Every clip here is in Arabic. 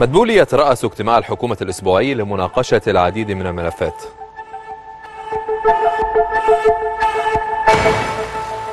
مدبولي يترأس اجتماع الحكومة الأسبوعي لمناقشة العديد من الملفات.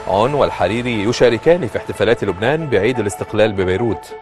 عون والحريري يشاركان في احتفالات لبنان بعيد الاستقلال ببيروت.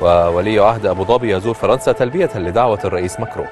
وولي عهد أبو ظبي يزور فرنسا تلبية لدعوة الرئيس ماكرون.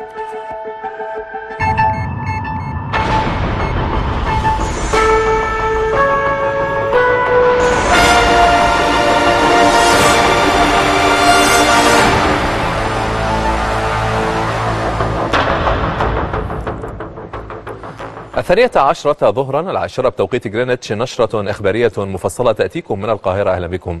الثانية عشرة ظهرا العاشرة بتوقيت جرينتش نشرة إخبارية مفصلة تأتيكم من القاهرة. أهلا بكم.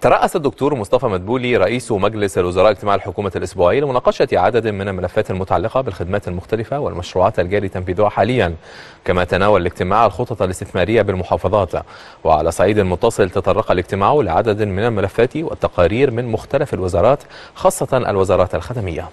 ترأس الدكتور مصطفى مدبولي رئيس مجلس الوزراء اجتماع الحكومة الأسبوعي لمناقشة عدد من الملفات المتعلقة بالخدمات المختلفة والمشروعات الجاري تنفيذها حاليا. كما تناول الاجتماع الخطط الاستثمارية بالمحافظات. وعلى صعيد متصل تطرق الاجتماع لعدد من الملفات والتقارير من مختلف الوزارات خاصة الوزارات الخدمية.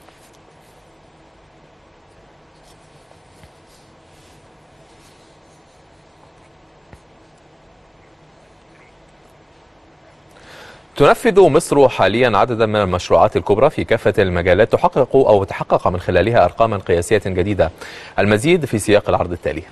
تنفذ مصر حاليا عددا من المشروعات الكبرى في كافة المجالات تحقق أو تحقق من خلالها أرقاما قياسية جديدة. المزيد في سياق العرض التالي.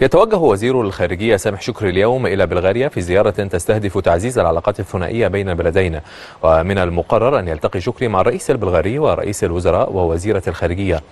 يتوجه وزير الخارجية سامح شكري اليوم إلى بلغاريا في زيارة تستهدف تعزيز العلاقات الثنائية بين البلدين ومن المقرر أن يلتقي شكري مع الرئيس البلغاري ورئيس الوزراء ووزيرة الخارجية.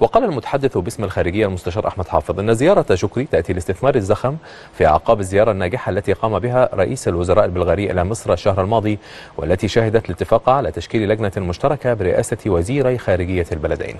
وقال المتحدث باسم الخارجية المستشار أحمد حافظ أن زيارة شكري تأتي لاستثمار الزخم في أعقاب الزيارة الناجحة التي قام بها رئيس الوزراء البلغاري إلى مصر الشهر الماضي والتي شهدت الاتفاق على تشكيل لجنة مشتركة برئاسة وزيري خارجية البلدين.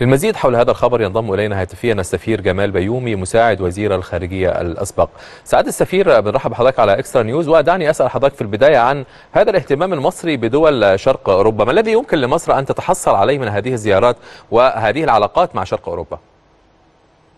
للمزيد حول هذا الخبر ينضم إلينا هاتفيا السفير جمال بيومي مساعد وزير الخارجية الأسبق. سعادة السفير بنرحب بحضرتك على اكسترا نيوز ودعني أسأل حضرتك في البداية عن هذا الاهتمام المصري بدول شرق أوروبا، ما الذي يمكن لمصر أن تتحصل عليه من هذه الزيارات وهذه العلاقات مع شرق أوروبا؟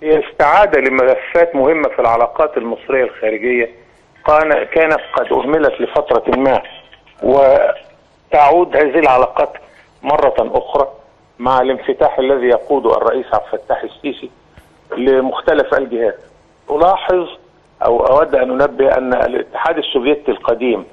هي استعادة لملفات مهمة في العلاقات المصرية الخارجية كانت قد أهملت لفترة ما وتعود هذه العلاقات مرة أخرى مع الانفتاح الذي يقوده الرئيس عبد الفتاح السيسي لمختلف الجهات. ألاحظ أو أود أن أنبه أن الاتحاد السوفيتي القديم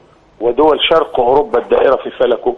ودول شرق أوروبا الدائرة في فلكه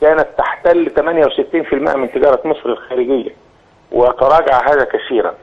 كانت تحتل 68% من تجارة مصر الخارجية وتراجع هذا كثيرا.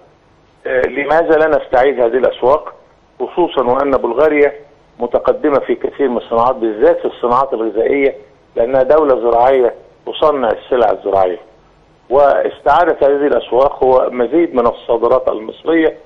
لماذا لا نستعيد هذه الأسواق خصوصا وأن بلغاريا متقدمة في كثير من الصناعات بالذات في الصناعات الغذائية لأنها دولة زراعية تصنع السلع الزراعية. واستعادة هذه الأسواق هو مزيد من الصادرات المصرية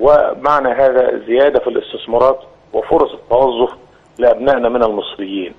ومعنى هذا زيادة في الاستثمارات وفرص التوظف لأبنائنا من المصريين.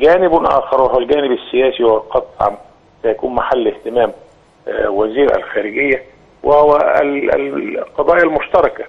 جانب آخر وهو الجانب السياسي وقطعا سيكون محل اهتمام وزير الخارجية وهو القضايا المشتركة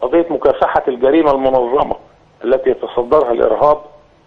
قضية مكافحة الجريمة المنظمة التي يتصدرها الإرهاب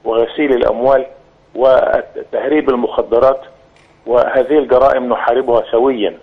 وغسيل الأموال وتهريب المخدرات وهذه الجرائم نحاربها سويا.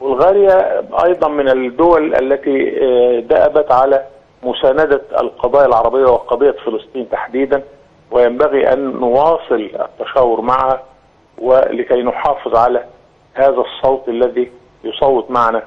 بلغاريا أيضا من الدول التي دأبت على مساندة القضايا العربية وقضية فلسطين تحديدا وينبغي أن نواصل التشاور معها ولكي نحافظ على هذا الصوت الذي يصوت معنا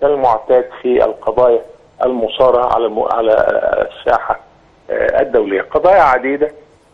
كالمعتاد في القضايا المصارعة على على الساحة الدولية. قضايا عديدة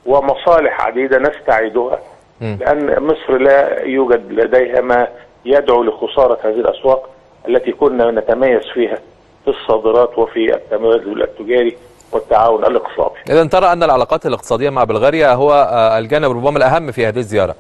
ومصالح عديدة نستعيدها لأن مصر لا يوجد لديها ما يدعو لخسارة هذه الأسواق التي كنا نتميز فيها في الصادرات وفي التبادل التجاري والتعاون الاقتصادي. إذا ترى أن العلاقات الاقتصادية مع بلغاريا هو الجانب ربما الأهم في هذه الزيارة.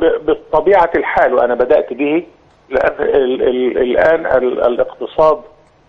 بطبيعة الحال وأنا بدأت به لأن الآن الاقتصاد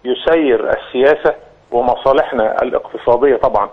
يسير السياسة ومصالحنا الاقتصادية طبعا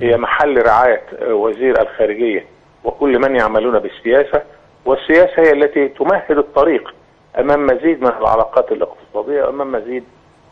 هي محل رعاية وزير الخارجية وكل من يعملون بالسياسة والسياسة هي التي تمهد الطريق أمام مزيد من العلاقات الاقتصادية أمام مزيد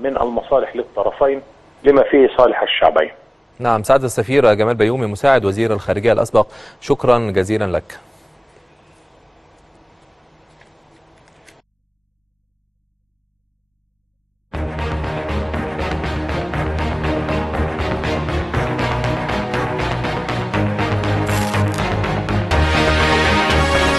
من المصالح للطرفين لما فيه صالح الشعبين. نعم سعادة السفير جمال بيومي مساعد وزير الخارجية الأسبق شكرا جزيلا لك.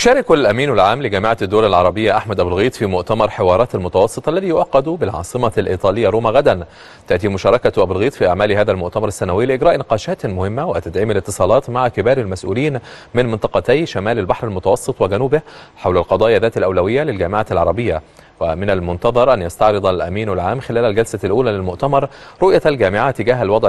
يشارك الأمين العام لجامعة الدول العربية أحمد أبو الغيط في مؤتمر حوارات المتوسط الذي يعقد بالعاصمة الإيطالية روما غدا. تأتي مشاركة أبو الغيط في أعمال هذا المؤتمر السنوي لإجراء نقاشات مهمة وتدعيم الاتصالات مع كبار المسؤولين من منطقتي شمال البحر المتوسط وجنوبه حول القضايا ذات الأولوية للجامعة العربية. ومن المنتظر أن يستعرض الأمين العام خلال الجلسة الأولى للمؤتمر رؤية الجامعة تجاه الوضع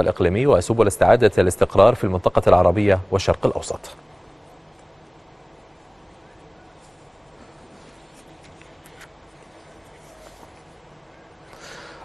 الإقليمي وسبل استعادة الاستقرار في المنطقة العربية والشرق الأوسط.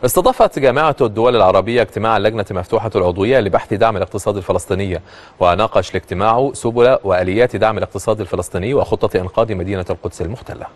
استضافت جامعة الدول العربية اجتماع اللجنة مفتوحة العضوية لبحث دعم الاقتصاد الفلسطيني وناقش الاجتماع سبل وآليات دعم الاقتصاد الفلسطيني وخطة إنقاذ مدينة القدس المحتلة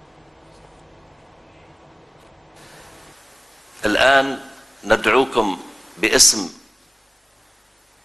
الآن ندعوكم باسم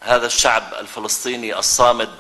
هذا الشعب الفلسطيني الصامد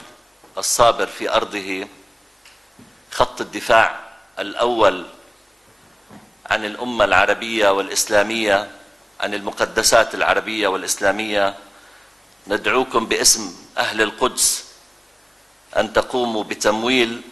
الصابر في أرضه خط الدفاع الأول عن الأمة العربية والإسلامية. عن المقدسات العربية والإسلامية ندعوكم باسم أهل القدس أن تقوموا بتمويل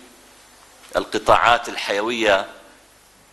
القطاعات الحيوية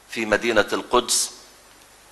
في مدينة القدس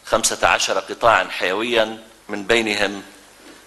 خمسة عشر قطاعا حيويا من بينهم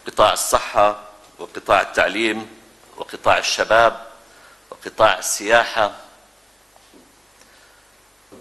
قطاع الصحة وقطاع التعليم وقطاع الشباب وقطاع السياحة.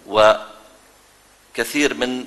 وكثير من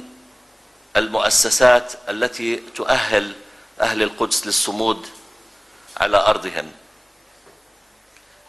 المؤسسات التي تؤهل أهل القدس للصمود على أرضهم.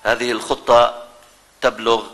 هذه الخطة تبلغ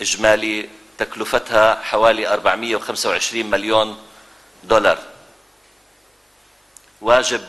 إجمالي تكلفتها حوالي 425 مليون دولار. واجب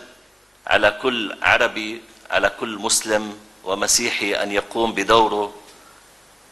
على كل عربي على كل مسلم ومسيحي أن يقوم بدوره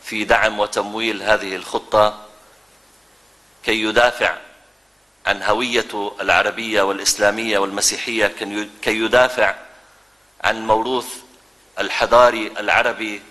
في دعم وتمويل هذه الخطة كي يدافع عن هويته العربية والإسلامية والمسيحية كي يدافع عن موروث الحضاري العربي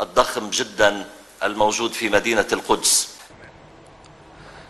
الضخم جدا الموجود في مدينة القدس.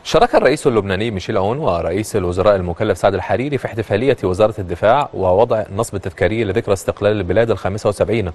شارك الرئيس اللبناني ميشيل عون ورئيس الوزراء المكلف سعد الحريري في احتفالية وزارة الدفاع ووضع النصب التذكاري لذكرى استقلال البلاد الخامسة وسبعين.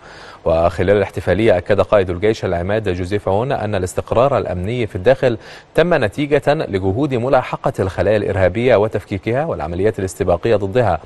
وخلال الاحتفالية أكد قائد الجيش العماد جوزيف عون أن الاستقرار الأمني في الداخل تم نتيجة لجهود ملاحقة الخلايا الإرهابية وتفكيكها والعمليات الاستباقية ضدها.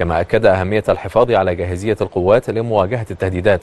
كما أكد أهمية الحفاظ على جاهزية القوات لمواجهة التهديدات.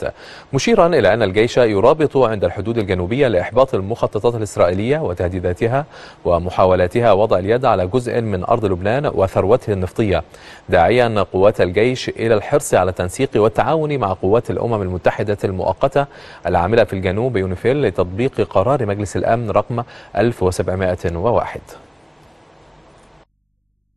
مشيرا إلى أن الجيش يرابط عند الحدود الجنوبية لإحباط المخططات الإسرائيلية وتهديداتها ومحاولاتها وضع اليد على جزء من أرض لبنان وثروته النفطية داعيا قوات الجيش إلى الحرص على التنسيق والتعاون مع قوات الأمم المتحدة المؤقتة العاملة في الجنوب يونيفيل لتطبيق قرار مجلس الأمن رقم 1701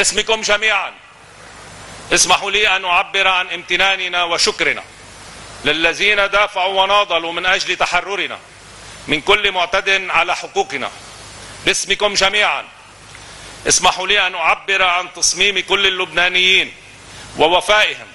باسمكم جميعا. اسمحوا لي أن أعبر عن امتناننا وشكرنا للذين دافعوا وناضلوا من أجل تحررنا من كل معتد على حقوقنا. باسمكم جميعا. اسمحوا لي أن أعبر عن تصميم كل اللبنانيين ووفائهم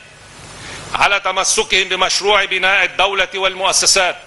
على تمسكهم بمشروع بناء الدولة والمؤسسات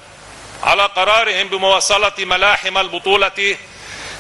على قرارهم بمواصلة ملاحم البطولة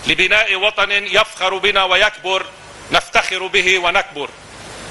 لبناء وطن يفخر بنا ويكبر نفتخر به ونكبر.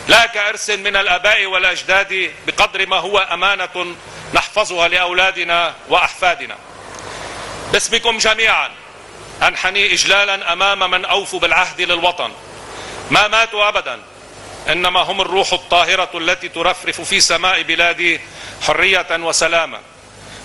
لا كإرث من الآباء والأجداد بقدر ما هو أمانة نحفظها لأولادنا وأحفادنا. باسمكم جميعا أنحني إجلالا أمام من أوفوا بالعهد للوطن. ما ماتوا أبدا إنما هم الروح الطاهرة التي ترفرف في سماء بلادي حرية وسلاما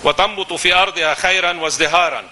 وتنبت في أرضها خيرا وازدهارا.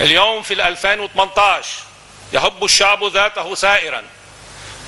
اليوم في 2018 يهب الشعب ذاته سائرا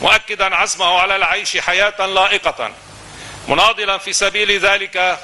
مؤكدا عزمه على العيش حياة لائقة مناضلا في سبيل ذلك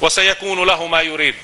وسيكون له ما يريد.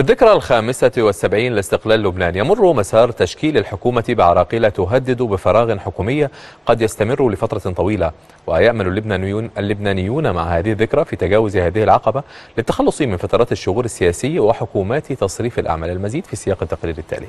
في الذكرى الخامسة والسبعين لاستقلال لبنان يمر مسار تشكيل الحكومة بعراقيل تهدد بفراغ حكومي قد يستمر لفترة طويلة ويأمل اللبنانيون, اللبنانيون مع هذه الذكرى في تجاوز هذه العقبة للتخلص من فترات الشغور السياسي وحكومات تصريف الأعمال المزيد في سياق التقرير التالي.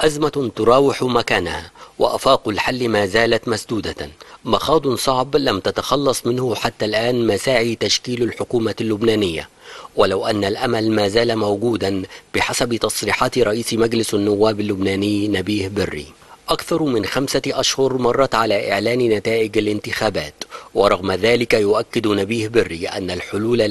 أزمة تراوح مكانها وأفاق الحل ما زالت مسدودة. مخاض صعب لم تتخلص منه حتى الآن مساعي تشكيل الحكومة اللبنانية. ولو أن الأمل ما زال موجودا بحسب تصريحات رئيس مجلس النواب اللبناني نبيه بري. أكثر من خمسة أشهر مرت على إعلان نتائج الانتخابات ورغم ذلك يؤكد نبيه بري أن الحلول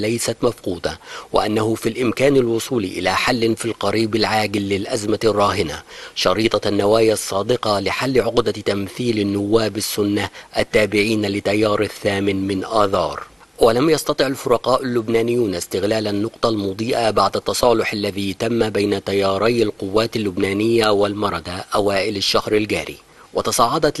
ليست مفقودة وأنه في الإمكان الوصول إلى حل في القريب العاجل للأزمة الراهنة شريطة النوايا الصادقة لحل عقدة تمثيل النواب السنة التابعين لتيار الثامن من آذار. ولم يستطع الفرقاء اللبنانيون استغلال النقطة المضيئة بعد التصالح الذي تم بين تياري القوات اللبنانية والمردة أوائل الشهر الجاري. وتصاعدت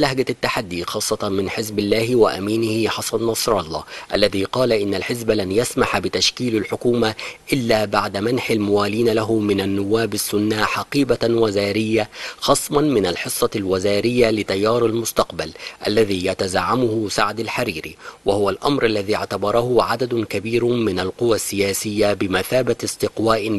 لهجة التحدي خاصة من حزب الله وأمينه حسن نصر الله الذي قال إن الحزب لن يسمح بتشكيل الحكومة إلا بعد منح الموالين له من النواب السنة حقيبة وزارية خصما من الحصة الوزارية لتيار المستقبل الذي يتزعمه سعد الحريري وهو الأمر الذي اعتبره عدد كبير من القوى السياسية بمثابة استقواء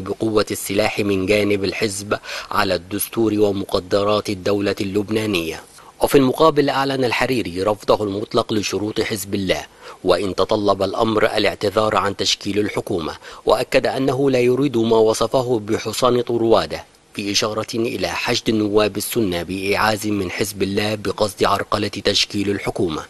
بقوة السلاح من جانب الحزب على الدستور ومقدرات الدولة اللبنانية. وفي المقابل أعلن الحريري رفضه المطلق لشروط حزب الله وإن تطلب الأمر الاعتذار عن تشكيل الحكومة وأكد أنه لا يريد ما وصفه بحصان طرواده في إشارة إلى حشد النواب السنة بإعاز من حزب الله بقصد عرقلة تشكيل الحكومة.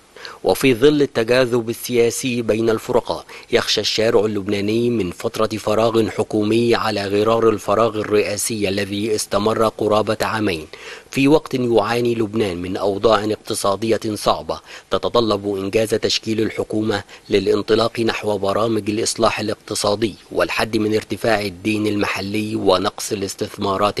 وفي ظل التجاذب السياسي بين الفرقاء يخشى الشارع اللبناني من فترة فراغ حكومي على غرار الفراغ الرئاسي الذي استمر قرابة عامين في وقت يعاني لبنان من أوضاع اقتصادية صعبة تتطلب إنجاز تشكيل الحكومة للانطلاق نحو برامج الإصلاح الاقتصادي والحد من ارتفاع الدين المحلي ونقص الاستثمارات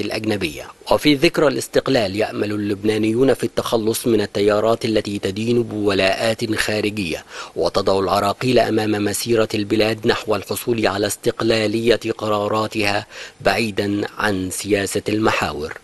الأجنبية. وفي ذكرى الاستقلال يأمل اللبنانيون في التخلص من التيارات التي تدين بولاءات خارجية وتضع العراقيل أمام مسيرة البلاد نحو الحصول على استقلالية قراراتها بعيدا عن سياسة المحاور.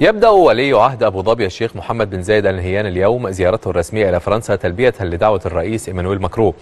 يبدأ ولي عهد أبو ظبي الشيخ محمد بن زايد النهيان اليوم زيارته الرسمية إلى فرنسا تلبية لدعوة الرئيس إيمانويل ماكرون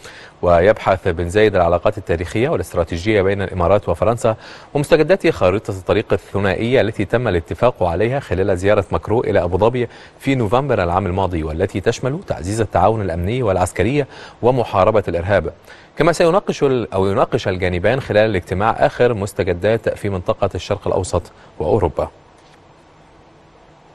ويبحث بن زايد العلاقات التاريخية والاستراتيجية بين الإمارات وفرنسا ومستجدات خارطة الطريق الثنائية التي تم الاتفاق عليها خلال زيارة ماكرون إلى أبو ظبي في نوفمبر العام الماضي والتي تشمل تعزيز التعاون الأمني والعسكري ومحاربة الإرهاب. كما سيناقش أو يناقش الجانبان خلال الاجتماع آخر مستجدات في منطقة الشرق الأوسط وأوروبا.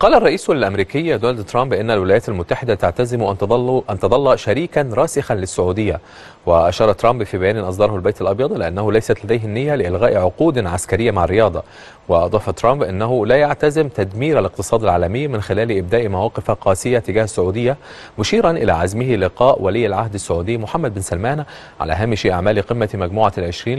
قال الرئيس الأمريكي دونالد ترامب إن الولايات المتحدة تعتزم أن تظل أن تظل شريكا راسخا للسعودية. وأشار ترامب في بيان أصدره البيت الأبيض إلى انه ليست لديه النية لإلغاء عقود عسكرية مع الرياضة. وأضاف ترامب إنه لا يعتزم تدمير الاقتصاد العالمي من خلال إبداء مواقف قاسية تجاه السعودية مشيرا إلى عزمه لقاء ولي العهد السعودي محمد بن سلمان على هامش أعمال قمة مجموعة العشرين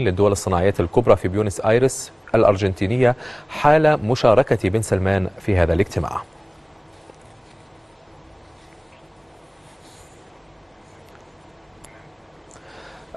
للدول الصناعية الكبرى في بيونس آيرس الأرجنتينية حال مشاركة بن سلمان في هذا الاجتماع.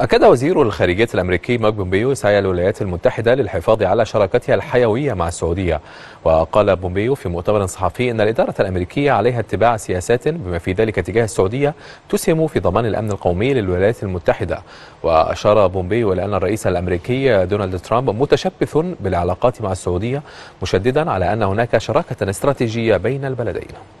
أكد وزير الخارجية الأمريكي مايك بومبيو سعي الولايات المتحدة للحفاظ على شراكتها الحيوية مع السعودية. وقال بومبيو في مؤتمر صحفي أن الإدارة الأمريكية عليها اتباع سياسات بما في ذلك تجاه السعودية تسهم في ضمان الأمن القومي للولايات المتحدة. وأشار بومبيو إلى أن الرئيس الأمريكي دونالد ترامب متشبث بالعلاقات مع السعودية مشددا على أن هناك شراكة استراتيجية بين البلدين.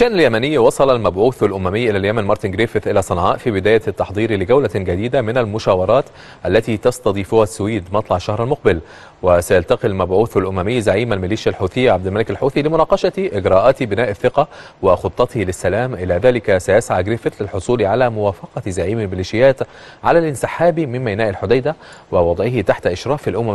الشأن اليمني وصل المبعوث الأممي إلى اليمن مارتن جريفيث إلى صنعاء في بداية التحضير لجولة جديدة من المشاورات التي تستضيفها السويد مطلع الشهر المقبل وسيلتقي المبعوث الأممي زعيم الميليشيا الحوثية عبد الملك الحوثي لمناقشة إجراءات بناء الثقة وخطته للسلام. إلى ذلك سيسعى جريفيث للحصول على موافقة زعيم الميليشيات على الانسحاب من ميناء الحديدة ووضعه تحت إشراف الأمم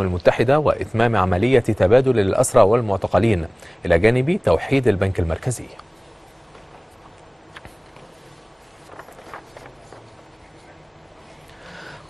المتحدة وإتمام عملية تبادل الأسرى والمعتقلين. إلى جانب توحيد البنك المركزي.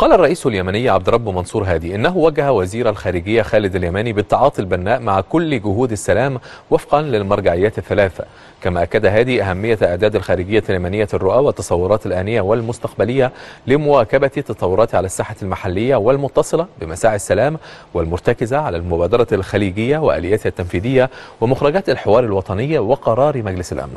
قال الرئيس اليمني عبد رب منصور هادي إنه وجه وزير الخارجية خالد اليماني بالتعاطي البناء مع كل جهود السلام وفقا للمرجعيات الثلاثه كما أكد هادي أهمية أعداد الخارجية اليمنية الرؤى والتصورات الآنية والمستقبلية لمواكبة التطورات على الساحة المحلية والمتصلة بمساعي السلام والمرتكزة على المبادرة الخليجية والياتها التنفيذية ومخرجات الحوار الوطني وقرار مجلس الأمن.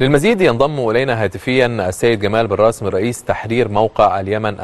للمزيد ينضم إلينا هاتفيا السيد جمال بن راسم رئيس تحرير موقع اليمن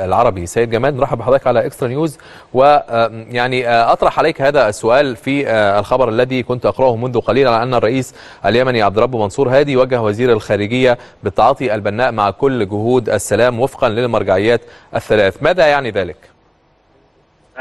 العربي سيد جمال نرحب بحضرتك على اكسترا نيوز ويعني أطرح عليك هذا السؤال في الخبر الذي كنت أقرأه منذ قليل على أن الرئيس اليمني عبد رب منصور هادي وجه وزير الخارجية بالتعاطي البناء مع كل جهود السلام وفقا للمرجعيات الثلاث. ماذا يعني ذلك؟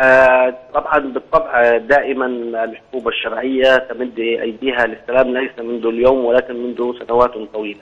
آه طبعا بالطبع دائما الحكومة الشرعية تمد أيديها للسلام ليس منذ اليوم ولكن منذ سنوات طويلة.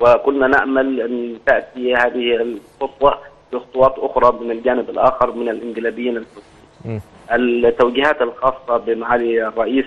وكنا نأمل أن تأتي هذه الخطوة بخطوات أخرى من الجانب الآخر من الإنجلابيين الحوثيين التوجيهات الخاصة بمعالي الرئيس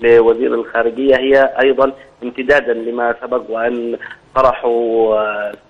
لوزير الخارجية هي أيضا امتدادا لما سبق وأن طرحوا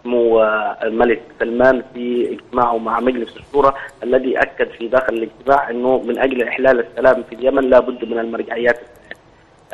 سمو الملك سلمان في اجتماعه مع مجلس الشورى الذي أكد في داخل الاجتماع إنه من أجل إحلال السلام في اليمن لابد من المرجعيات.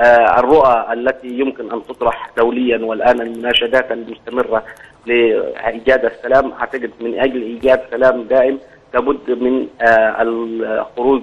آه الرؤى التي يمكن أن تطرح دوليا والآن المناشدات المستمره لإيجاد السلام أعتقد من أجل إيجاد سلام دائم لابد من آه الخروج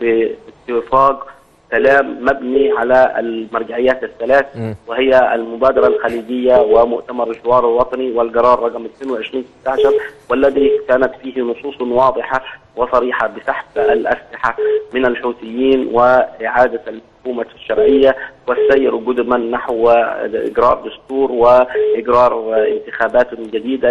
باتفاق سلام مبني على المرجعيات الثلاث وهي المبادرة الخليجية ومؤتمر الحوار الوطني والقرار رقم 22 16 والذي كانت فيه نصوص واضحة وصريحة بسحب الأسلحة من الحوثيين وإعادة الحكومة الشرعية والسير قدما نحو إجراء دستور وإجراء انتخابات جديدة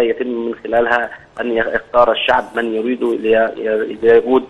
يتم من خلالها أن يختار الشعب من يريد ليقود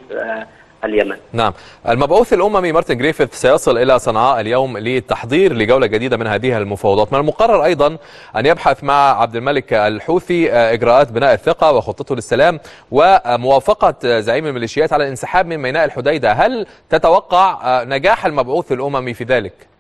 اليمن. نعم. المبعوث الأممي مارتن جريفيث سيصل إلى صنعاء اليوم للتحضير لجولة جديدة من هذه المفاوضات. من المقرر أيضا أن يبحث مع عبد الملك الحوثي إجراءات بناء الثقة وخطته للسلام وموافقة زعيم الميليشيات على الانسحاب من ميناء الحديدة. هل تتوقع نجاح المبعوث الأممي في ذلك؟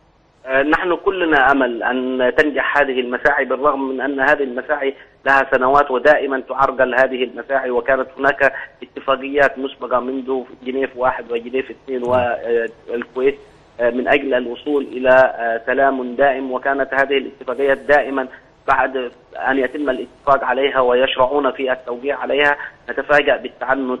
نحن كلنا أمل أن تنجح هذه المساعي بالرغم من أن هذه المساعي لها سنوات ودائما تعرقل هذه المساعي وكانت هناك اتفاقيات مسبقة منذ جنيف واحد وجنيف اثنين والكويت من أجل الوصول إلى سلام دائم وكانت هذه الاتفاقيات دائما بعد أن يتم الاتفاق عليها ويشرعون في التوقيع عليها نتفاجأ بالتعنت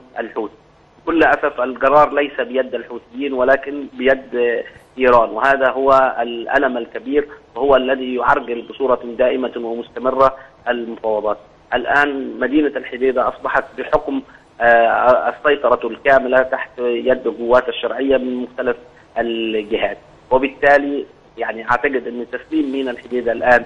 الحوثي. بكل اسف القرار ليس بيد الحوثيين ولكن بيد إيران وهذا هو الألم الكبير وهو الذي يعرقل بصورة دائمة ومستمرة المفاوضات. الآن مدينة الحديدة أصبحت بحكم السيطرة الكاملة تحت يد القوات الشرعية من مختلف الجهات وبالتالي يعني أعتقد أن تسليم ميناء الحديدة الآن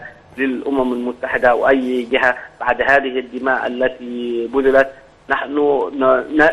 للأمم المتحدة أو اي جهة بعد هذه الدماء التي بذلت نحن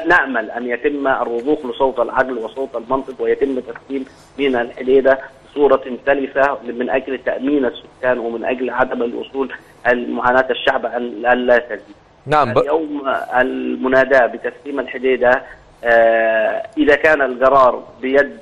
نأمل أن يتم الرضوخ لصوت العقل وصوت المنطق ويتم تسليم ميناء الحديده بصوره سلسة من أجل تأمين السكان ومن أجل عدم الوصول معاناه الشعب ان لا تزيد. نعم ب... اليوم المناداه بتسليم الحديدة آه إذا كان القرار بيد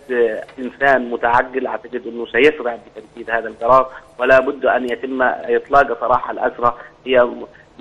إنسان متعقل أعتقد أنه سيسرع بتنفيذ هذا القرار ولا بد أن يتم إطلاق سراح الاسرى هي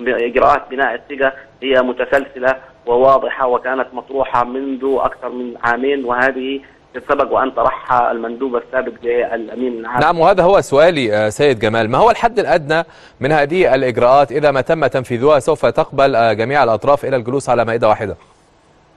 اجراءات بناء الثقة هي متسلسلة وواضحة وكانت مطروحة منذ أكثر من عامين وهذه سبق وأن طرحها المندوب السابق للأمين العام. نعم وهذا هو سؤالي سيد جمال. ما هو الحد الأدنى من هذه الإجراءات؟ إذا ما تم تنفيذها سوف تقبل جميع الأطراف إلى الجلوس على مائدة واحدة.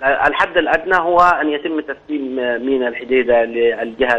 الحد الأدنى هو أن يتم تسليم ميناء الحديدة للجهة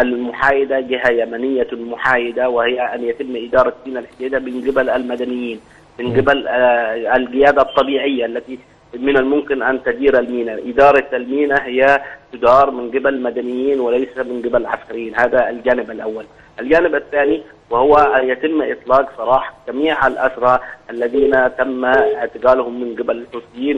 المحايدة جهة يمنية محايده وهي أن يتم إدارة ميناء الحديدة من قبل المدنيين من قبل آه، القيادة الطبيعية التي من الممكن أن تدير الميناء، إدارة الميناء هي تدار من قبل مدنيين وليس من قبل عسكريين، هذا الجانب الأول. الجانب الثاني وهو أن يتم إطلاق سراح جميع الأسرى الذين تم اعتقالهم من قبل الحوثيين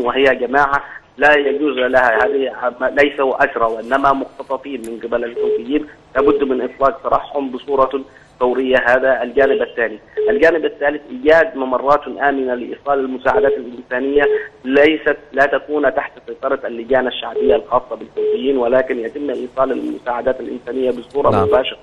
وهي جماعة لا يجوز لها هذه ليسوا اسرى وإنما مختطفين من قبل الحوثيين لابد من إطلاق سراحهم بصورة فورية هذا الجانب الثاني، الجانب الثالث إيجاد ممرات آمنة لإيصال المساعدات الإنسانية ليست لا تكون تحت سيطرة اللجان الشعبية الخاصة بالحوثيين ولكن يتم إيصال المساعدات الإنسانية بصورة نعم. مباشرة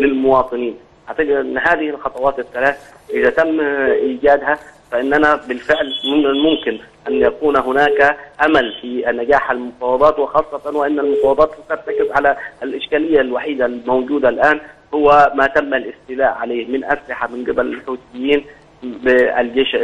للمواطنين. أعتقد أن هذه الخطوات الثلاث إذا تم إيجادها فاننا بالفعل من الممكن أن يكون هناك أمل في نجاح المفاوضات وخاصة وإن المفاوضات ترتكز على الإشكالية الوحيدة الموجودة الآن هو ما تم الاستيلاء عليه من أسلحة من قبل الحوثيين بالجيش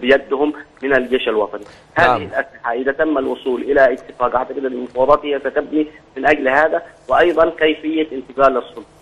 بيدهم من الجيش الوطني. هذه نعم. الأسلحة إذا تم الوصول إلى اتفاق أعتقد أن المفاوضات هي ستبني من أجل هذا وأيضا كيفية انتقال السلطة.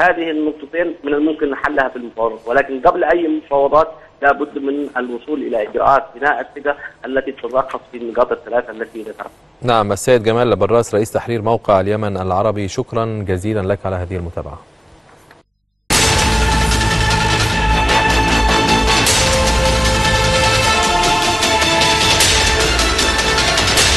هذه النقطتين من الممكن حلها في المفاوضات ولكن قبل أي مفاوضات لابد من الوصول إلى إجراءات بناء الثقة التي تتلخص في النقاط الثلاثة التي ذكرتها. نعم السيد جمال لبراس رئيس تحرير موقع اليمن العربي شكرا جزيلا لك على هذه المتابعة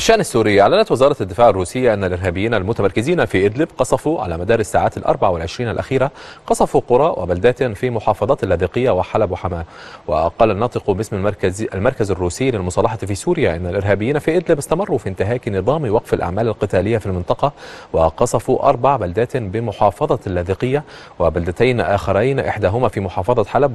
الشأن السوري أعلنت وزارة الدفاع الروسية أن الإرهابيين المتمركزين في إدلب قصفوا على مدار الساعات الأربع والعشرين الأخيرة قصفوا قرى وبلدات في محافظات اللاذقية وحلب وحماة. وقال الناطق باسم المركز, المركز الروسي للمصالحة في سوريا أن الإرهابيين في إدلب استمروا في انتهاك نظام وقف الأعمال القتالية في المنطقة وقصفوا أربع بلدات بمحافظة اللاذقية وبلدتين آخرين إحداهما في محافظة حلب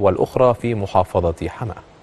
والأخرى في محافظة حماة.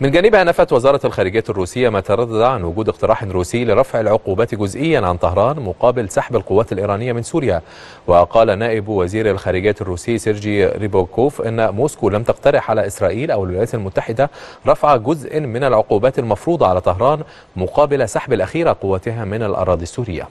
من جانبها نفت وزارة الخارجية الروسية ما تردد عن وجود اقتراح روسي لرفع العقوبات جزئيا عن طهران مقابل سحب القوات الإيرانية من سوريا. وقال نائب وزير الخارجية الروسي سيرجي ريابكوف أن موسكو لم تقترح على إسرائيل أو الولايات المتحدة رفع جزء من العقوبات المفروضة على طهران مقابل سحب الأخيرة قواتها من الأراضي السورية.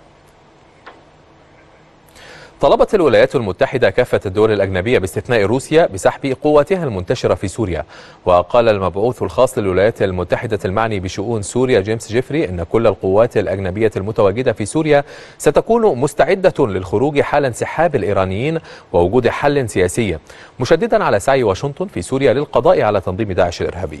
طلبت الولايات المتحدة كافة الدول الأجنبية باستثناء روسيا بسحب قواتها المنتشرة في سوريا. وقال المبعوث الخاص للولايات المتحدة المعني بشؤون سوريا جيمس جيفري أن كل القوات الأجنبية المتواجدة في سوريا ستكون مستعدة للخروج حال انسحاب الإيرانيين ووجود حل سياسي. مشددا على سعي واشنطن في سوريا للقضاء على تنظيم داعش الإرهابي.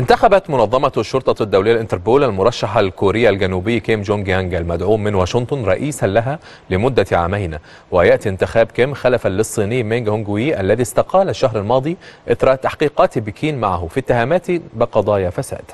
انتخبت منظمة الشرطة الدولية الإنتربول المرشح الكوري الجنوبي كيم جونج يانج المدعوم من واشنطن رئيسا لها لمدة عامين. ويأتي انتخاب كيم خلفا للصيني مينغ هونغ وي الذي استقال الشهر الماضي إثر تحقيقات بكين معه في اتهامات بقضايا فساد.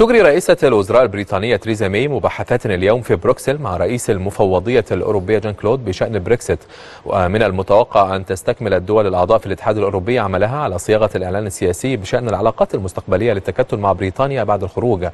تجري رئيسة الوزراء البريطانية تريزا ماي مباحثات اليوم في بروكسل مع رئيس المفوضية الأوروبية جان كلود بشأن بريكسيت ومن المتوقع أن تستكمل الدول الأعضاء في الاتحاد الأوروبي عملها على صياغة الإعلان السياسي بشأن العلاقات المستقبلية للتكتل مع بريطانيا بعد الخروج.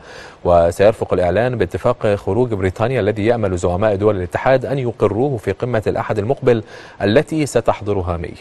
وسيرفق الإعلان باتفاق خروج بريطانيا الذي يأمل زعماء دول الاتحاد أن يقروه في قمة الأحد المقبل التي ستحضرها ماي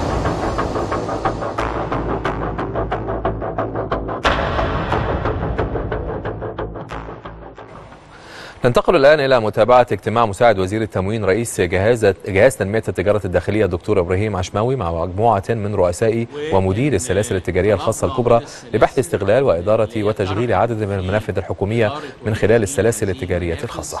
ننتقل الآن إلى متابعة اجتماع مساعد وزير التموين رئيس جهاز جهاز تنمية التجارة الداخلية الدكتور إبراهيم عشماوي مع مجموعة من رؤساء ومدير السلاسل التجارية الخاصة الكبرى لبحث استغلال وإدارة وتشغيل عدد من المنافذ الحكومية من خلال السلاسل التجارية الخاصة.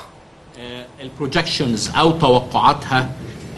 ال projections أو توقعاتها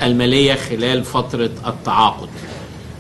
المالية خلال فترة التعاقد.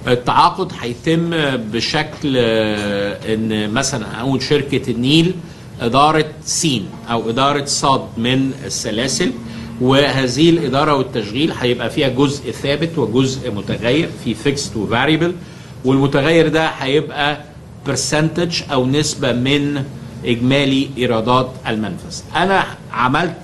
التعاقد هيتم بشكل آه، إن مثلا أقول شركة النيل إدارة سين أو إدارة صاد من السلاسل وهذه الإدارة والتشغيل هيبقى فيها جزء ثابت وجزء متغير في fixed و variable والمتغير ده هيبقى percentage أو نسبة من إجمالي إيرادات المنفذ. أنا عملت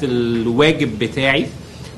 الواجب بتاعي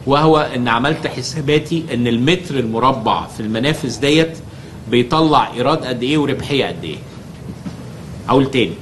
وهو إن عملت حساباتي إن المتر المربع في المنافذ ديت بيطلع إيراد قد إيه وربحية قد إيه. أقول تاني.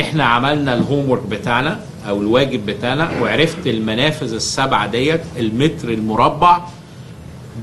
إحنا عملنا الهوم ورك بتاعنا أو الواجب بتاعنا وعرفت المنافذ السبعة ديت المتر المربع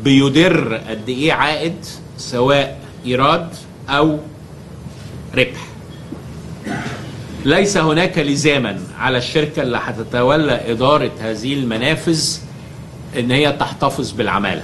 بيدر قد إيه عائد سواء إيراد أو ربح. ليس هناك لزاما على الشركة اللي هتتولى إدارة هذه المنافذ إن هي تحتفظ بالعمالة.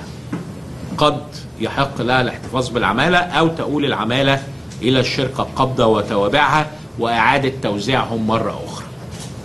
قد يحق لها الاحتفاظ بالعمالة أو تؤول العمالة إلى الشركة القابضة وتوابعها وإعادة توزيعهم مرة أخرى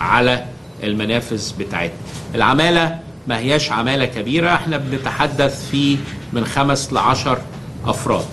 على المنافذ بتاعتنا. العمالة ما هياش عمالة كبيرة إحنا بنتحدث في من خمس لعشر أفراد.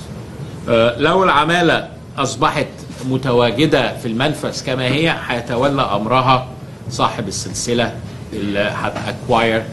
آه، لو العمالة أصبحت متواجدة في المنفذ كما هي هيتولى أمرها صاحب السلسلة اللي هتأكواير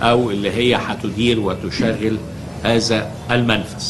أو اللي هي هتدير وتشغل هذا المنفذ.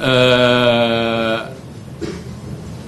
آه،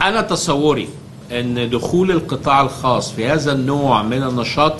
أنا تصوري أن دخول القطاع الخاص في هذا النوع من النشاط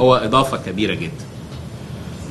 هو إضافة كبيرة جدا.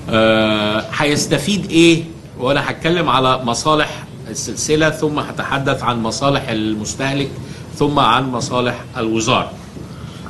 آه، هيستفيد إيه؟ وأنا هتكلم على مصالح السلسلة ثم هتحدث عن مصالح المستهلك ثم عن مصالح الوزاره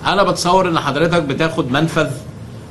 أنا بتصور إن حضرتك بتاخد منفذ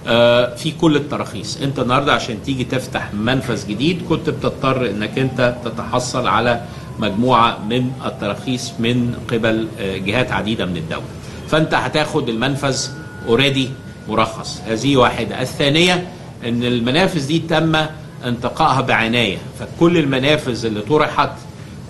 آه، في كل التراخيص. أنت النهارده عشان تيجي تفتح منفذ جديد كنت بتضطر إنك أنت تتحصل على مجموعة من التراخيص من قبل آه، جهات عديدة من الدولة. فأنت هتاخد المنفذ اوريدي مرخص. هذه واحدة. الثانية إن المنافذ دي تم انتقائها بعناية. فكل المنافذ اللي طرحت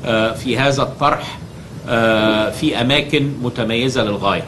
آه، في هذا الطرح آه، في أماكن متميزة للغاية.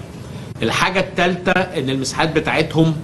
الحاجة الثالثه إن المساحات بتاعتهم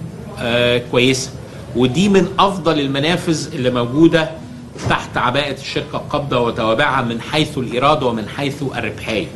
كويسة. ودي من أفضل المنافذ اللي موجودة تحت عباءة الشركة القابضه وتوابعها من حيث الإيراد ومن حيث الربحية.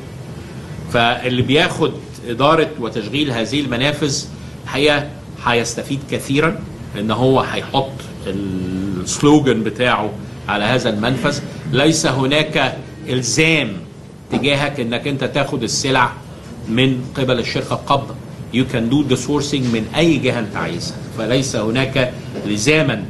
فاللي بياخد إدارة وتشغيل هذه المنافذ الحقيقة هيستفيد كثيرا إن هو هيحط السلوجن بتاعه على هذا المنفذ. ليس هناك إلزام تجاهك إنك أنت تاخد السلع من قبل الشركة القابضة You can do the sourcing من أي جهة أنت عايزها. فليس هناك لزاما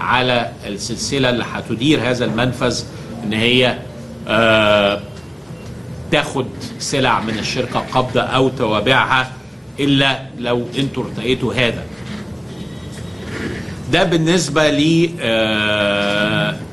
على السلسلة اللي هتدير هذا المنفذ إن هي آه تاخد سلع من الشركة القابضة أو توابعها إلا لو أنتوا ارتقيتوا هذا. ده بالنسبة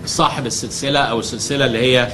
لصاحب السلسلة أو السلسلة اللي هي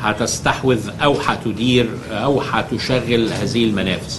هتستحوذ أو هتدير أو هتشغل هذه المنافذ.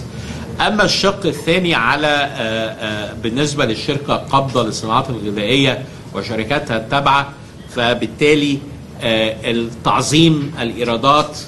أما الشق الثاني على آه، آه، بالنسبة للشركة القابضة للصناعات الغذائية وشركاتها التابعة فبالتالي آه، التعظيم الإيرادات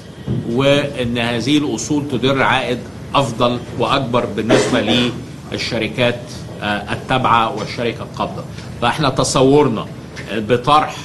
وإن هذه الأصول تدر عائد أفضل وأكبر بالنسبة للشركات آه، التابعة والشركة القابضة. فإحنا تصورنا بطرح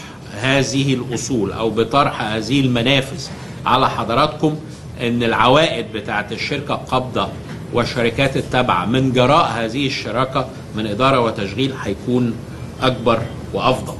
هذه الأصول أو بطرح هذه المنافذ على حضراتكم إن العوائد بتاعت الشركة القابضة والشركات التابعة من جراء هذه الشراكة من إدارة وتشغيل هيكون أكبر وأفضل.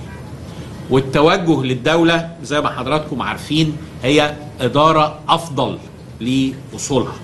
والتوجه للدولة زي ما حضراتكم عارفين هي إدارة أفضل لأصولها.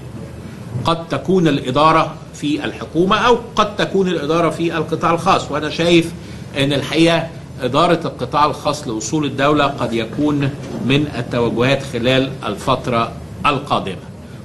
قد تكون الإدارة في الحكومة أو قد تكون الإدارة في القطاع الخاص وأنا شايف أن الحقيقة إدارة القطاع الخاص لأصول الدولة قد يكون من التوجهات خلال الفترة القادمة.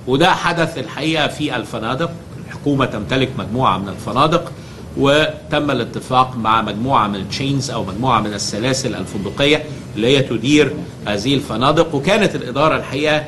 وده حدث الحقيقة في الفنادق. الحكومة تمتلك مجموعة من الفنادق وتم الاتفاق مع مجموعة من التشينز أو مجموعة من السلاسل الفندقية اللي هي تدير هذه الفنادق وكانت الإدارة الحقيقة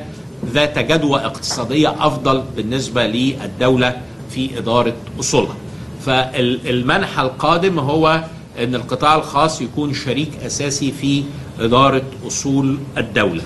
ذات جدوى اقتصادية أفضل بالنسبة للدولة في إدارة أصولها. فالمنحى القادم هو إن القطاع الخاص يكون شريك أساسي في إدارة أصول الدولة.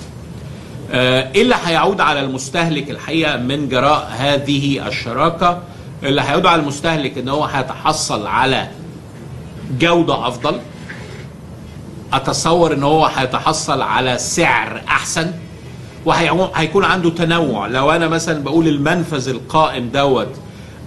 آه، إيه اللي هيعود على المستهلك الحقيقة من جراء هذه الشراكة؟ اللي هيعود على المستهلك إن هو هيتحصل على جودة أفضل. أتصور إن هو هيتحصل على سعر أحسن وهيكون عنده تنوع. لو أنا مثلا بقول المنفذ القائم دوت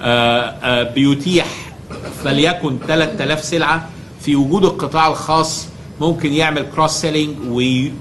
آه، آه، بيتيح فليكن 3000 سلعة في وجود القطاع الخاص ممكن يعمل cross selling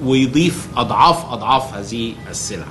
ويضيف اضعاف أضعاف هذه السلع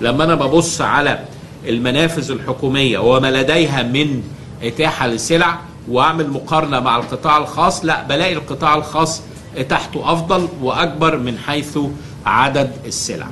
لما أنا ببص على المنافذ الحكومية وما لديها من إتاحة للسلع وأعمل مقارنة مع القطاع الخاص لا بلاقي القطاع الخاص إتاحته أفضل وأكبر من حيث عدد السلع.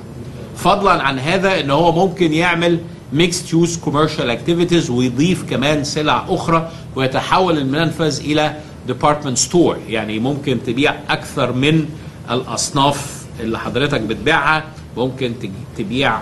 فضلا عن هذا إن هو ممكن يعمل mixed use commercial activities ويضيف كمان سلع أخرى ويتحول المنفذ إلى department store يعني ممكن تبيع أكثر من الأصناف اللي حضرتك بتبيعها ممكن تبيع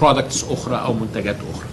برودكتس أخرى أو منتجات أخرى.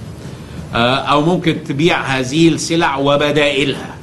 آه، أو ممكن تبيع هذه السلع وبدائلها.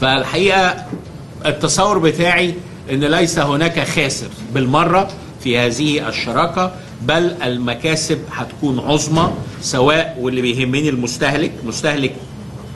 فالحقيقة التصور بتاعي إن ليس هناك خاسر بالمرة في هذه الشراكة بل المكاسب هتكون عظمى سواء واللي بيهمني المستهلك. المستهلك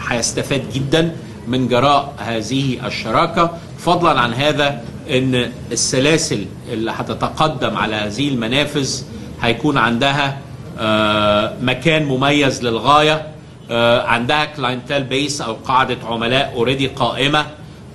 هيستفاد جدا من جراء هذه الشراكة. فضلا عن هذا إن السلاسل اللي هتتقدم على هذه المنافذ هيكون عندها آه، مكان مميز للغاية آه، عندها clientele base أو قاعدة عملاء already قائمة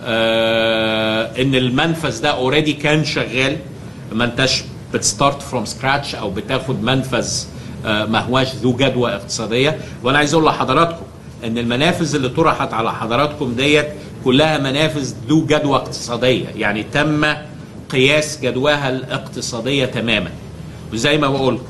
آه، إن المنفذ ده already كان شغال. ما أنتش بت start from scratch أو بتاخد منفذ ما هواش ذو جدوى اقتصادية. وأنا عايز أقول لحضراتكم إن المنافذ اللي طرحت على حضراتكم ديت كلها منافذ ذو جدوى اقتصادية. يعني تم قياس جدواها الاقتصادية تماما. وزي ما قلت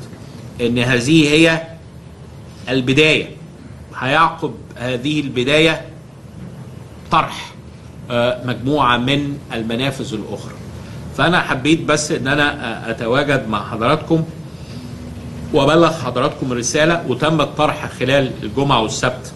إن هذه هي البداية. هيعقب هذه البداية طرح آه، مجموعة من المنافذ الأخرى. فأنا حبيت بس إن أنا آه، أتواجد مع حضراتكم وأبلغ حضراتكم رسالة وتم الطرح خلال الجمعة والسبت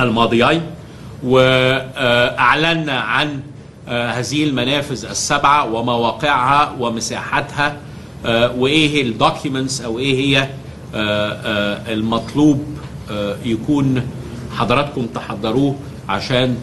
الماضيين وأعلنا عن آه، هذه المنافذ السبعة ومواقعها ومساحتها وإيه الدوكيومنتس أو إيه هي آه، آه، المطلوب آه، يكون حضراتكم تحضروه عشان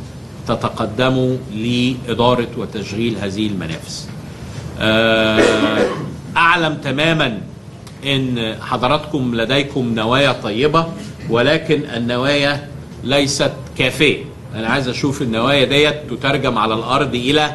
تتقدموا لإدارة وتشغيل هذه المنافذ. آه، أعلم تماما إن حضراتكم لديكم نوايا طيبة ولكن النوايا ليست كافية أنا عايز أشوف النوايا ديت تترجم على الأرض إلى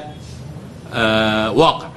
آه واقع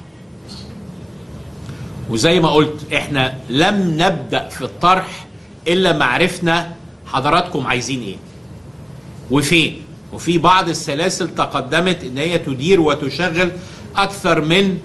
وزي ما قلت إحنا لم نبدأ في الطرح إلا ما عرفنا حضراتكم عايزين إيه. وفين؟ وفي بعض السلاسل تقدمت إن هي تدير وتشغل أكثر من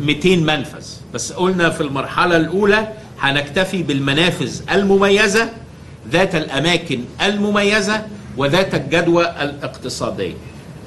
200 منفذ. بس قلنا في المرحلة الأولى هنكتفي بالمنافذ المميزة ذات الأماكن المميزة وذات الجدوى الاقتصادية.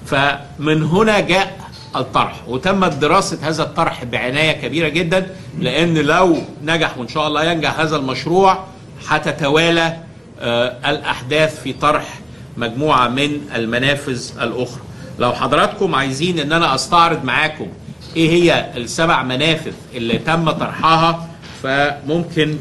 فمن هنا جاء الطرح. وتمت دراسة هذا الطرح بعناية كبيرة جدا لأن لو نجح وإن شاء الله ينجح هذا المشروع هتتوالى آه، الأحداث في طرح مجموعة من المنافذ الأخرى. لو حضراتكم عايزين إن أنا أستعرض معاكم إيه هي السبع منافذ اللي تم طرحها فممكن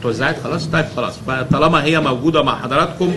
اتوزعت خلاص؟ طيب خلاص. فطالما هي موجودة مع حضراتكم.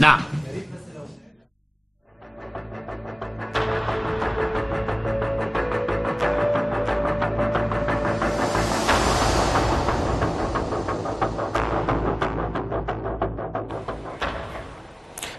نعم.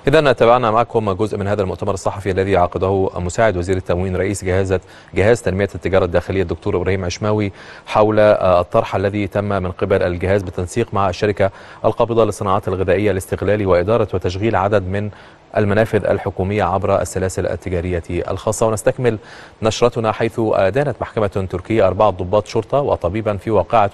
إذا تابعنا معكم جزء من هذا المؤتمر الصحفي الذي عقده مساعد وزير التموين رئيس جهاز جهاز تنمية التجارة الداخلية الدكتور إبراهيم عشماوي حول آه، الطرح الذي تم من قبل الجهاز بالتنسيق مع الشركة القابضة للصناعات الغذائية لاستغلال وإدارة وتشغيل عدد من المنافذ الحكومية عبر السلاسل التجارية الخاصة. ونستكمل نشرتنا حيث أدانت محكمة تركية أربعة ضباط شرطة وطبيبا في واقعة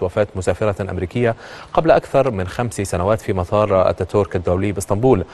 وفاة مسافرة أمريكية قبل أكثر من خمس سنوات في مطار أتاتورك الدولي بإسطنبول.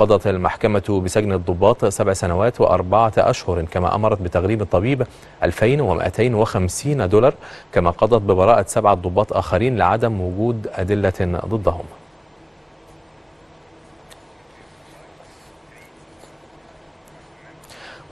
وقضت المحكمة بسجن الضباط سبع سنوات وأربعة أشهر كما أمرت بتغريم الطبيب 2250 دولار كما قضت ببراءة سبعة ضباط آخرين لعدم وجود أدلة ضدهم.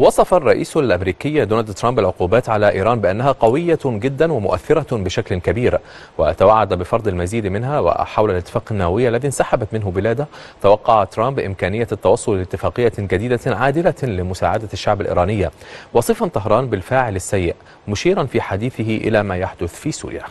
وصف الرئيس الأمريكي دونالد ترامب العقوبات على إيران بأنها قوية جدا ومؤثرة بشكل كبير وتوعد بفرض المزيد منها وحول الاتفاق النووي الذي انسحبت منه بلاده. توقع ترامب إمكانية التوصل لاتفاقية جديدة عادلة لمساعدة الشعب الإيراني. وصفا طهران بالفاعل السيء مشيرا في حديثه إلى ما يحدث في سوريا.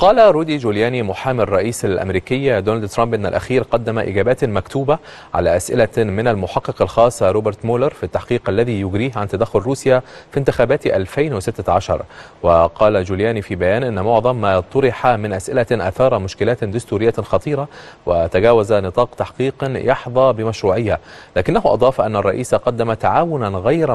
قال رودي جولياني محامي الرئيس الأمريكي دونالد ترامب إن الأخير قدم إجابات مكتوبة على أسئلة من المحقق الخاص روبرت مولر في التحقيق الذي يجريه عن تدخل روسيا في انتخابات 2016 وقال جولياني في بيان إن معظم ما طرح من أسئلة أثار مشكلات دستورية خطيرة وتجاوز نطاق تحقيق يحظى بمشروعيه لكنه أضاف أن الرئيس قدم تعاونا غير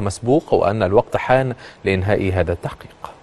مسبوق وأن الوقت حان لإنهاء هذا التحقيق.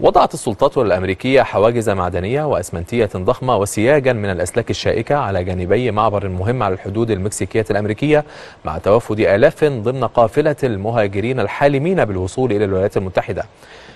وضعت السلطات الأمريكية حواجز معدنية وأسمنتية ضخمة وسياجا من الأسلاك الشائكة على جانبي معبر مهم على الحدود المكسيكية الأمريكية مع توافد آلاف ضمن قافلة المهاجرين الحالمين بالوصول إلى الولايات المتحدة.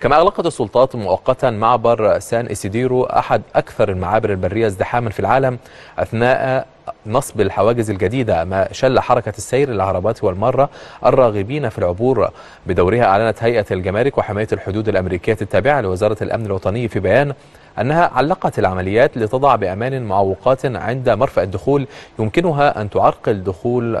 كما أغلقت السلطات مؤقتا معبر سان إسيديرو أحد أكثر المعابر البرية ازدحاما في العالم أثناء نصب الحواجز الجديدة ما شل حركة السير للعربات والمرة الراغبين في العبور بدورها. أعلنت هيئة الجمارك وحماية الحدود الأمريكية التابعة لوزارة الأمن الوطني في بيان أنها علقت العمليات لتضع بأمان معوقات عند مرفأ الدخول يمكنها أن تعرقل دخول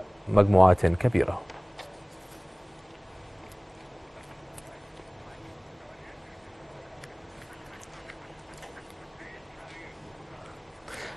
مجموعات كبيرة.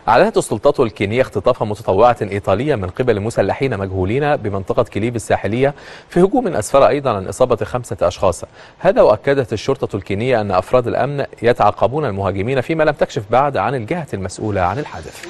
أعلنت السلطات الكينية اختطاف متطوعة إيطالية من قبل مسلحين مجهولين بمنطقة كليب الساحلية في هجوم أسفر أيضا عن إصابة خمسة أشخاص. هذا وأكدت الشرطة الكينية أن أفراد الأمن يتعقبون المهاجمين فيما لم تكشف بعد عن الجهة المسؤولة عن الحادث.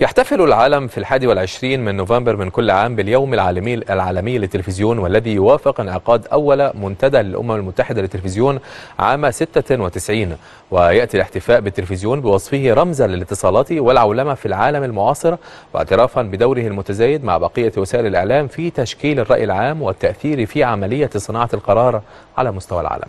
يحتفل العالم في الحادي والعشرين من نوفمبر من كل عام باليوم العالمي العالمي للتلفزيون والذي يوافق انعقاد أول منتدى للأمم المتحدة للتلفزيون عام 96 ويأتي الاحتفاء بالتلفزيون بوصفه رمزا للاتصالات والعولمة في العالم المعاصر واعترافا بدوره المتزايد مع بقية وسائل الإعلام في تشكيل الرأي العام والتأثير في عملية صناعة القرار على مستوى العالم.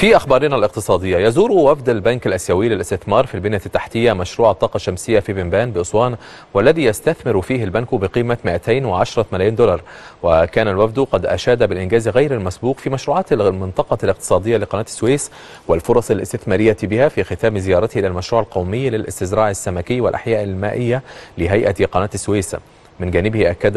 في أخبارنا الاقتصادية. يزور وفد البنك الأسيوي للاستثمار في البنية التحتية مشروع الطاقة الشمسية في بنبان بأسوان والذي يستثمر فيه البنك بقيمة 210 ملايين دولار. وكان الوفد قد أشاد بالإنجاز غير المسبوق في مشروعات المنطقة الاقتصادية لقناة السويس والفرص الاستثمارية بها في ختام زيارته إلى المشروع القومي للاستزراع السمكي والأحياء المائية لهيئة قناة السويس من جانبه أكد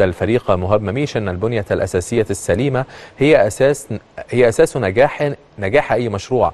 الفريق مهاب مميش أن البنية الأساسية السليمة هي أساس هي أساس نجاح نجاح أي مشروع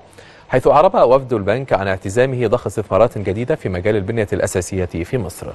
حيث أعرب وفد البنك عن اعتزامه ضخ استثمارات جديدة في مجال البنية الأساسية في مصر.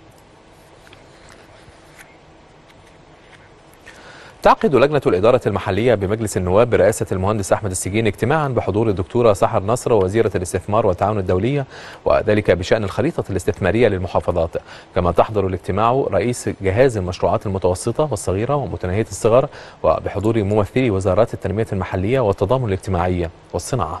تعقد لجنة الإدارة المحلية بمجلس النواب برئاسة المهندس أحمد السجين اجتماعا بحضور الدكتورة سحر نصر وزيرة الاستثمار والتعاون الدولية وذلك بشأن الخريطة الاستثمارية للمحافظات. كما تحضر الاجتماع رئيس جهاز المشروعات المتوسطة والصغيرة ومتناهية الصغر وبحضور ممثلي وزارات التنمية المحلية والتضامن الاجتماعي والصناعة.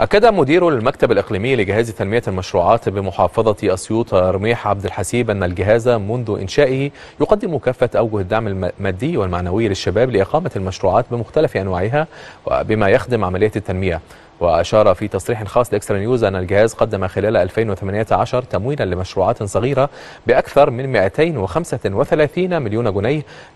أكد مدير المكتب الإقليمي لجهاز تنمية المشروعات بمحافظة أسيوط رميح عبد الحسيب أن الجهاز منذ إنشائه يقدم كافة أوجه الدعم المادي والمعنوي للشباب لإقامة المشروعات بمختلف أنواعها وبما يخدم عملية التنمية. وأشار في تصريح خاص لإكسترا نيوز أن الجهاز قدم خلال 2018 تمويلا لمشروعات صغيرة بأكثر من 235 مليون جنيه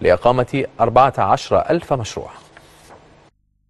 لإقامة 14 ألف مشروع.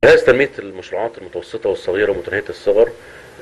جهاز تنمية المشروعات المتوسطة والصغيرة ومتناهية الصغر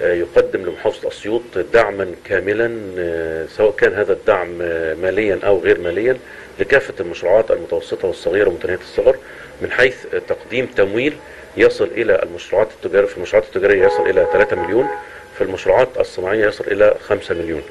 آه، يقدم لمحافظة أسيوط دعما كاملا آه، سواء كان هذا الدعم آه، ماليا أو غير ماليا لكافة المشروعات المتوسطة والصغيرة ومتناهية الصغر من حيث تقديم تمويل يصل إلى المشروعات التجارية في المشروعات التجارية يصل إلى 3 مليون في المشروعات الصناعية يصل إلى 5 مليون.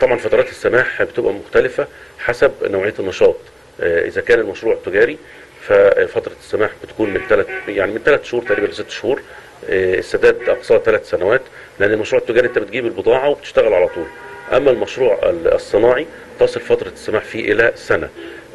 طبعا فترات السماح بتبقى مختلفة حسب نوعية النشاط. إذا كان المشروع تجاري ففترة السماح بتكون من ثلاث يعني من ثلاث شهور تقريبا لست شهور. آه، السداد اقصاه ثلاث سنوات لأن المشروع التجاري أنت بتجيب البضاعة وبتشتغل على طول. أما المشروع الصناعي تصل فترة السماح فيه إلى سنة.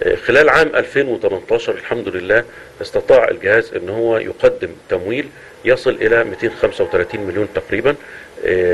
آه، خلال عام 2018 الحمد لله استطاع الجهاز إن هو يقدم تمويل يصل إلى 235 مليون تقريبا.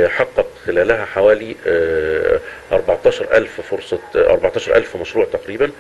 حقق خلالها حوالي 14000 فرصة 14000 مشروع تقريبا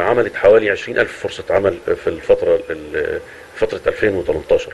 عملت حوالي 20000 فرصة عمل في الفترة فترة 2018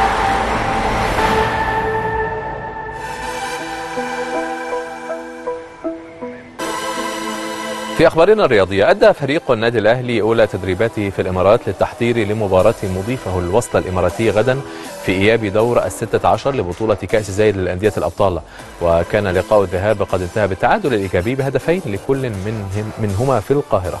في أخبارنا الرياضية أدى فريق النادي الأهلي أولى تدريباته في الإمارات للتحضير لمباراة مضيفة الوسط الإماراتي غدا في إياب دور الستة عشر لبطولة كأس زايد للأندية الأبطال. وكان لقاء الذهاب قد انتهى بالتعادل الإيجابي بهدفين لكل منهم منهما في القاهرة.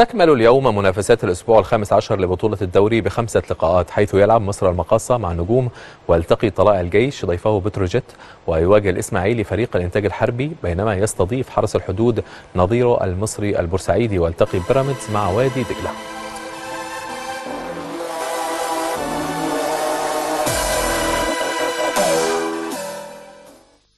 تستكمل اليوم منافسات الأسبوع الخامس عشر لبطولة الدوري بخمسة لقاءات حيث يلعب مصر المقاصة مع نجوم ويلتقي طلائع الجيش ضيفه بتروجيت ويواجه الإسماعيلي فريق الإنتاج الحربي بينما يستضيف حرس الحدود نظيره المصري البورسعيدي ويلتقي بيراميدز مع وادي دجلة.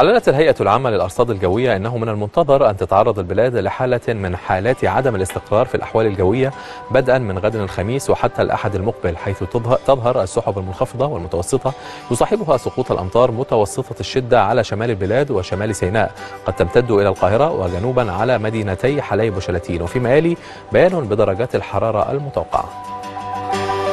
أعلنت الهيئة العامة للأرصاد الجوية أنه من المنتظر أن تتعرض البلاد لحالة من حالات عدم الاستقرار في الأحوال الجوية بدءا من غد الخميس وحتى الأحد المقبل حيث تظهر السحب المنخفضة والمتوسطة يصاحبها سقوط الأمطار متوسطة الشدة على شمال البلاد وشمال سيناء. قد تمتد إلى القاهرة وجنوبا على مدينتي حلايب وشلاتين وفيما يلي بيان بدرجات الحرارة المتوقعة.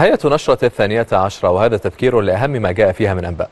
نهاية نشرة الثانية عشرة وهذا تذكير لأهم ما جاء فيها من أنباء.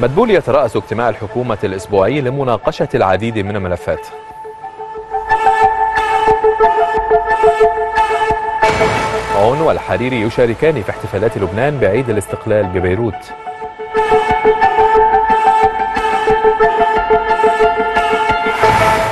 مدبول يترأس اجتماع الحكومة الأسبوعي لمناقشة العديد من الملفات. عون والحريري يشاركان في احتفالات لبنان بعيد الاستقلال ببيروت.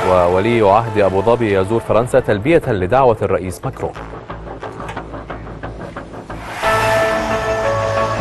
وولي عهد أبو ظبي يزور فرنسا تلبية لدعوة الرئيس ماكرون.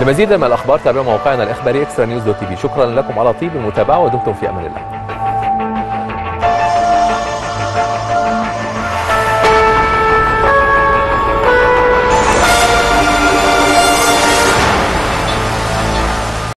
لمزيد من الأخبار تابعوا موقعنا الإخباري إكسترا نيوز دوت تي في شكرا لكم على طيب المتابعة ودمتم في أمان الله.